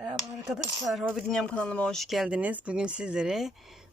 Merhaba arkadaşlar, Hobi Dünyam kanalıma hoş geldiniz. Bugün sizlere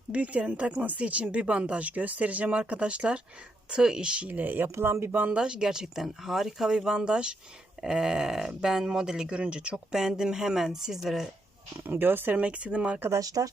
büyüklerin takması için bir bandaj göstereceğim arkadaşlar. Tığ işiyle yapılan bir bandaj. Gerçekten harika bir bandaj. Ee, ben modeli görünce çok beğendim. Hemen sizlere göstermek istedim arkadaşlar.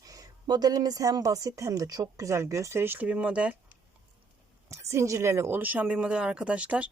Modelimiz hem basit hem de çok güzel gösterişli bir model. Zincirlerle oluşan bir model arkadaşlar.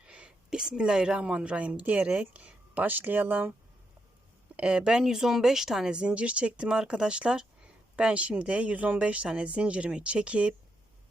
Bismillahirrahmanirrahim diyerek başlayalım. Ee, ben 115 tane zincir çektim arkadaşlar. Ben şimdi 115 tane zincirimi çekip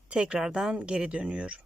tekrardan geri dönüyorum.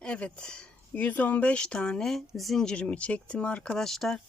Evet 115 tane zincirimi çektim arkadaşlar.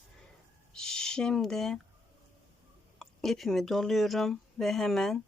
Şimdi ipimi doluyorum ve hemen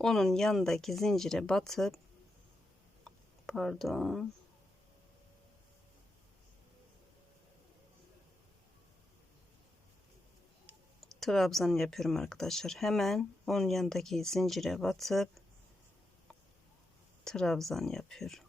onun yanındaki zincire batıp pardon trabzan yapıyorum arkadaşlar. Hemen onun yanındaki zincire batıp trabzan yapıyorum.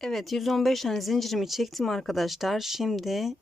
Evet 115 tane zincirimi çektim arkadaşlar. Şimdi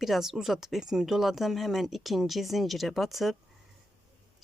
biraz uzatıp ipimi doladım. Hemen ikinci zincire batıp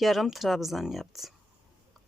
yarım trabzan yaptım.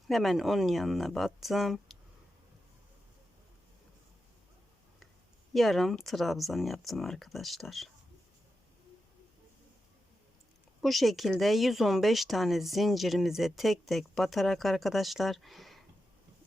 Hemen onun yanına battım. Yarım trabzan yaptım arkadaşlar. Bu şekilde 115 tane zincirimize tek tek batarak arkadaşlar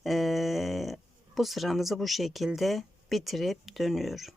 ee, bu sıramızı bu şekilde bitirip dönüyorum.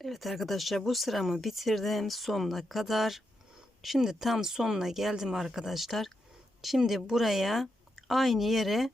Evet arkadaşlar bu sıramı bitirdim sonuna kadar. Şimdi tam sonuna geldim arkadaşlar. Şimdi buraya aynı yere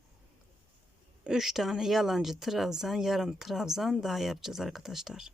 3 tane yalancı trabzan yarım trabzan daha yapacağız arkadaşlar.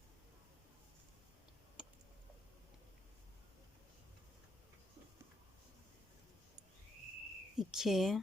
İki,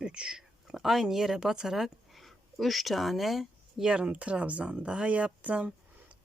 üç. Aynı yere batarak üç tane yarım trabzan daha yaptım.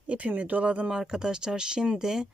İpimi doladım arkadaşlar. Şimdi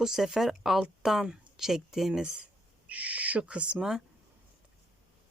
bu sefer alttan çektiğimiz şu kısma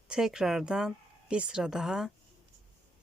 tekrardan bir sıra daha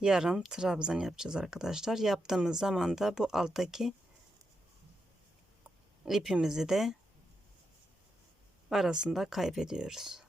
yarım trabzan yapacağız arkadaşlar. Yaptığımız zaman da bu alttaki ipimizi de arasında kaybediyoruz.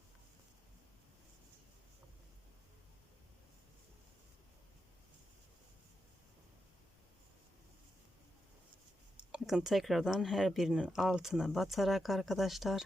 Bakın tekrardan her birinin altına batarak arkadaşlar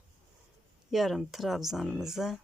yarım trabzanımızı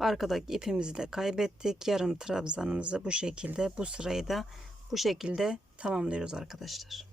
arkadaki ipimizi de kaybettik. Yarım trabzanımızı bu şekilde bu sırayı da bu şekilde tamamlıyoruz arkadaşlar.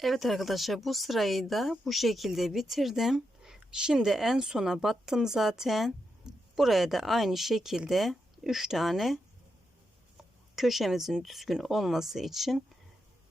Evet arkadaşlar bu sırayı da bu şekilde bitirdim. Şimdi en sona battım zaten. Buraya da aynı şekilde 3 tane köşemizin düzgün olması için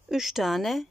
3 tane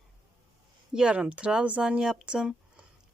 yarım trabzan yaptım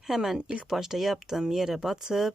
hemen ilk başta yaptığım yere batıp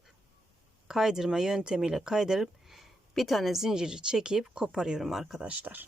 kaydırma yöntemiyle kaydırıp bir tane zinciri çekip koparıyorum arkadaşlar.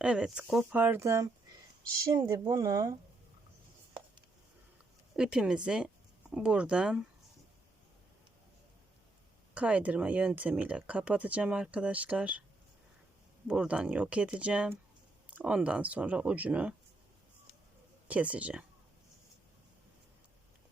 Evet kopardım. Şimdi bunu ipimizi buradan kaydırma yöntemiyle kapatacağım arkadaşlar. Buradan yok edeceğim. Ondan sonra ucunu keseceğim.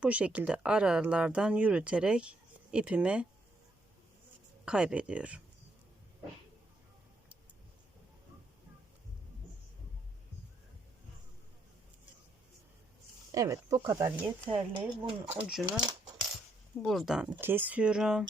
Bu şekilde aralardan yürüterek ipimi kaybediyorum. Evet bu kadar yeterli. Bunun ucunu buradan kesiyorum.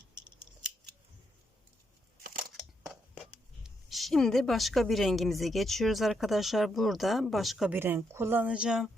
Şimdi başka bir rengimize geçiyoruz arkadaşlar. Burada başka bir renk kullanacağım.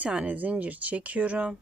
Tane zincir çekiyorum.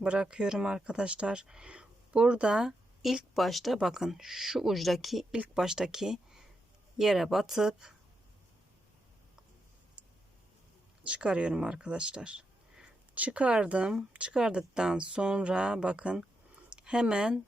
Bırakıyorum arkadaşlar. Burada ilk başta bakın şu ucdaki ilk baştaki yere batıp çıkarıyorum arkadaşlar. Çıkardım. Çıkardıktan sonra bakın hemen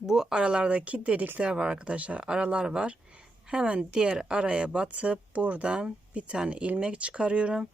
bu aralardaki delikler var arkadaşlar. Aralar var. Hemen diğer araya batıp buradan bir tane ilmek çıkarıyorum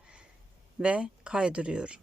ve kaydırıyorum.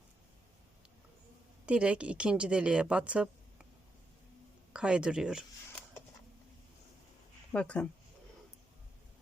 Direkt ikinci deliğe batıp kaydırıyorum. Bakın.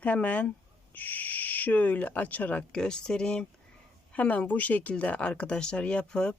Hemen şöyle açarak göstereyim. Hemen bu şekilde arkadaşlar yapıp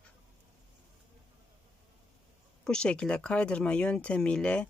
bu şekilde kaydırma yöntemiyle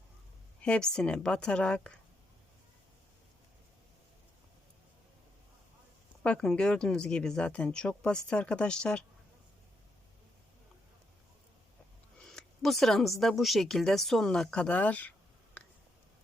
hepsine batarak bakın gördüğünüz gibi zaten çok basit arkadaşlar. Bu sıramızda bu şekilde sonuna kadar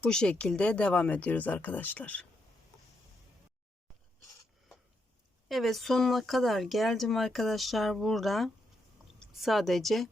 bu şekilde devam ediyoruz arkadaşlar. Evet sonuna kadar geldim arkadaşlar burada sadece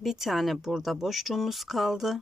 bir tane burada boşluğumuz kaldı.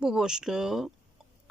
Bu boşluğu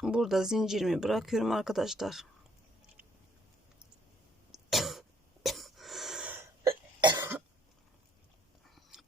burada zincirimi bırakıyorum arkadaşlar.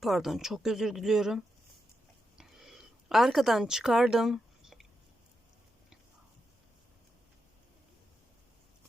Pardon çok özür diliyorum. Arkadan çıkardım.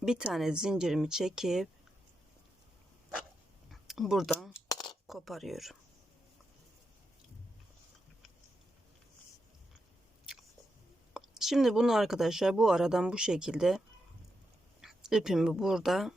Bir tane zincirimi çekip buradan koparıyorum. Şimdi bunu arkadaşlar bu aradan bu şekilde ipimi burada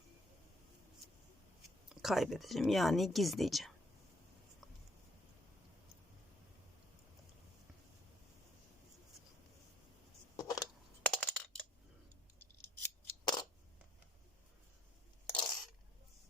kaybedeceğim. Yani gizleyeceğim.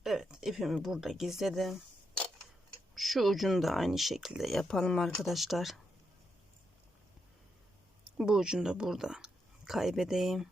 Evet ipimi burada gizledim. Şu ucunu da aynı şekilde yapalım arkadaşlar. Bu ucunu da burada kaybedeyim.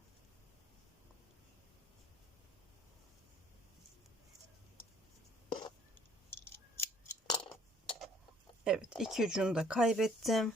Evet iki ucunu da kaybettim.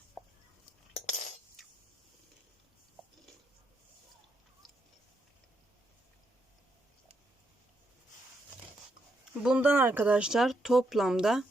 Bundan arkadaşlar toplamda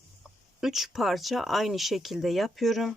3 parça aynı şekilde yapıyorum.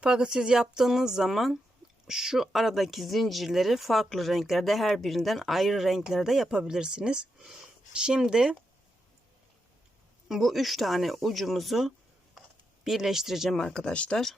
Fakat siz yaptığınız zaman şu aradaki zincirleri farklı renklerde her birinden ayrı renklerde yapabilirsiniz. Şimdi bu üç tane ucumuzu birleştireceğim arkadaşlar.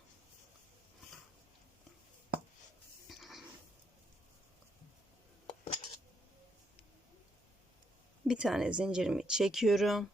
Bir tane zincirimi çekiyorum.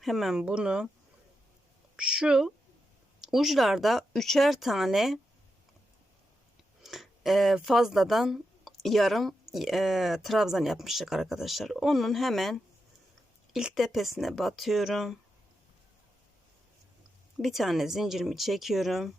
Hemen bunu şu uçlarda üçer tane e, fazladan yarım e, trabzan yapmıştık arkadaşlar. Onun hemen ilk tepesine batıyorum. Bir tane zincirimi çekiyorum.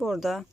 Burada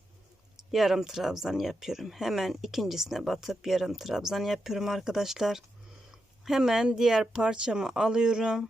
yarım trabzan yapıyorum. Hemen ikincisine batıp yarım trabzan yapıyorum arkadaşlar. Hemen diğer parçamı alıyorum.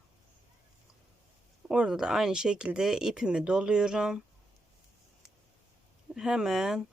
Orada da aynı şekilde ipimi doluyorum. Hemen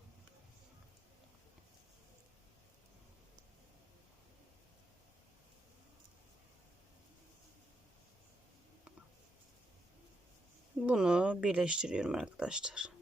bunu birleştiriyorum arkadaşlar.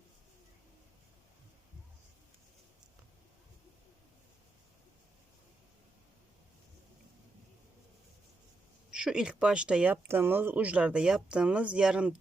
Şu ilk başta yaptığımız uçlarda yaptığımız yarım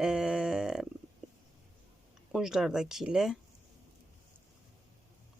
e, uçlardakiyle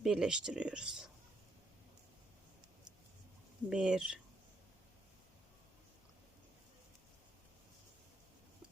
birleştiriyoruz. Bir,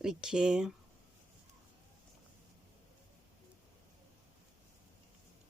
iki,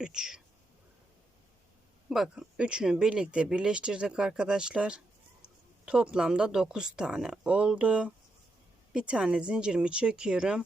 üç. Bakın üçünü birlikte birleştirdik arkadaşlar. Toplamda 9 tane oldu. Bir tane zincirimi çekiyorum.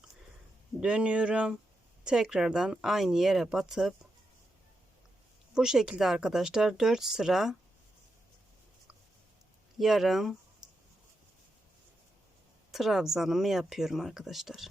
Dönüyorum. Tekrardan aynı yere batıp bu şekilde arkadaşlar 4 sıra yarım trabzanımı yapıyorum arkadaşlar.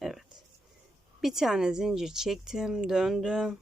Evet. Bir tane zincir çektim, döndüm.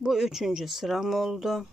Bu üçüncü sıram oldu.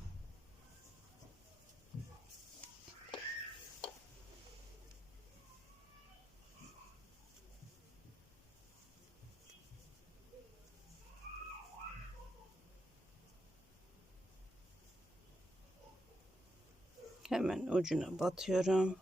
Hemen ucuna batıyorum.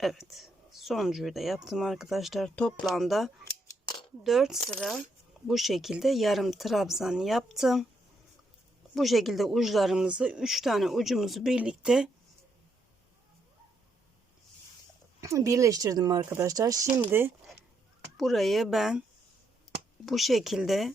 Evet. Sonuncuyu da yaptım arkadaşlar. Toplamda 4 sıra bu şekilde yarım trabzan yaptım. Bu şekilde uçlarımızı 3 tane ucumuzu birlikte birleştirdim arkadaşlar. Şimdi burayı ben bu şekilde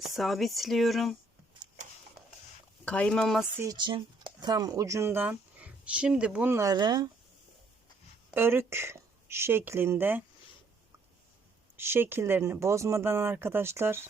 sabitliyorum. Kaymaması için tam ucundan. Şimdi bunları örük şeklinde şekillerini bozmadan arkadaşlar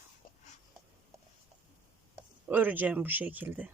öreceğim bu şekilde.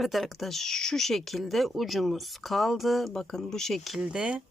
Evet arkadaşlar şu şekilde ucumuz kaldı. Bakın bu şekilde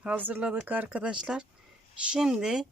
hazırladık arkadaşlar. Şimdi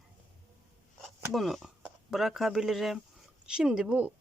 bunu bırakabilirim. Şimdi bu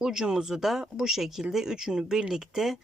ucumuzu da bu şekilde üçünü birlikte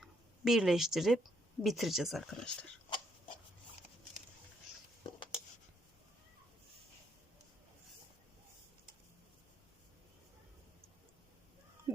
birleştirip bitireceğiz arkadaşlar.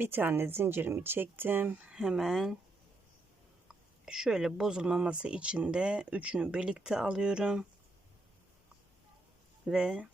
Bir tane zincirimi çektim. Hemen şöyle bozulmaması için de üçünü birlikte alıyorum. Ve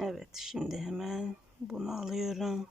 Evet şimdi hemen bunu alıyorum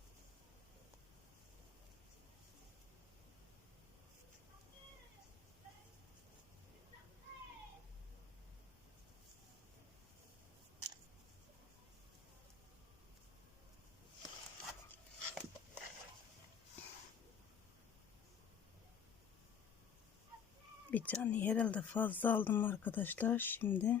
Bir tane herhalde fazla aldım arkadaşlar şimdi.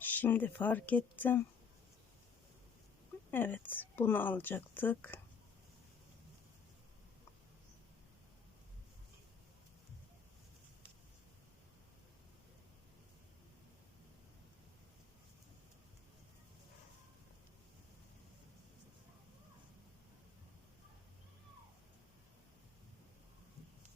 Şimdi fark ettim. Evet, bunu alacaktık.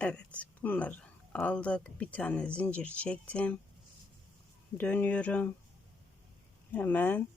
Evet, bunları aldık. Bir tane zincir çektim. Dönüyorum. Hemen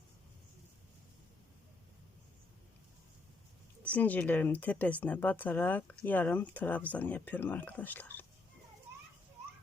zincirlerimin tepesine batarak yarım trabzan yapıyorum arkadaşlar.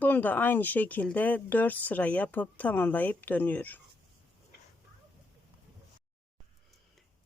Bunu da aynı şekilde 4 sıra yapıp tamamlayıp dönüyorum.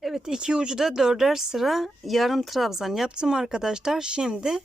Evet iki ucu da dörder sıra yarım trabzan yaptım arkadaşlar. Şimdi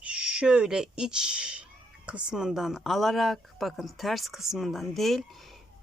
şöyle iç kısmından alarak bakın ters kısmından değil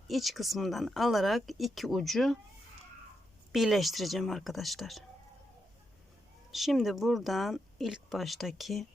iç kısmından alarak iki ucu birleştireceğim arkadaşlar. Şimdi buradan ilk baştaki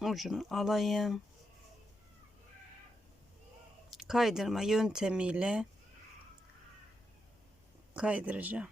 ucunu alayım. Kaydırma yöntemiyle kaydıracağım.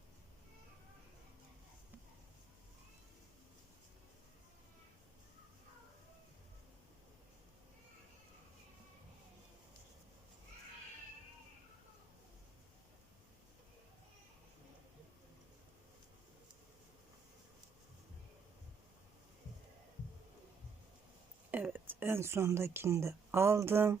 Evet en sondakini de aldım.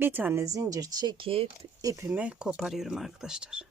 Bir tane zincir çekip ipimi koparıyorum arkadaşlar.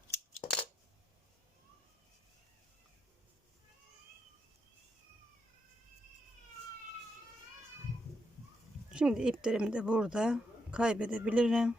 Şimdi iplerimi de burada kaybedebilirim.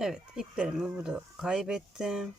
Evet iplerimi burada kaybettim.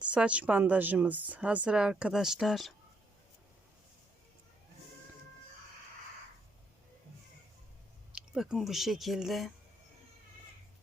Saç bandajımız hazır arkadaşlar. Bakın bu şekilde.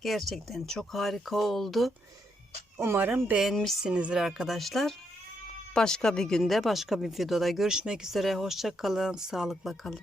Gerçekten çok harika oldu. Umarım beğenmişsinizdir arkadaşlar. Başka bir günde başka bir videoda görüşmek üzere. Hoşça kalın. Sağlıkla kalın.